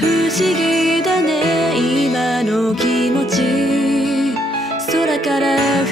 不思議だね今の気持ち。空から降っ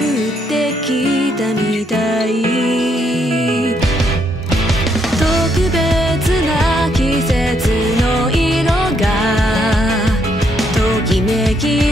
てきたみたい。特別な季節の色がときめき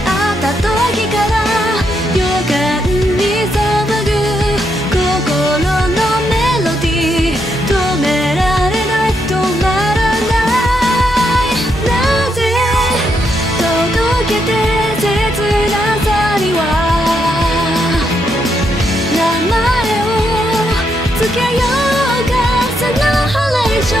けようかセナレーション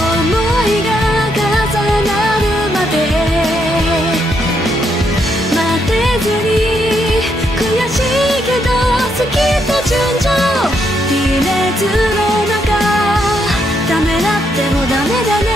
思いが重なるまで待てずに悔しいけど好きと順調亀裂の中ためらってもダメだね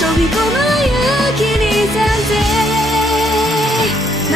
飛び込む勇気に先生。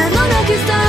もなくスタート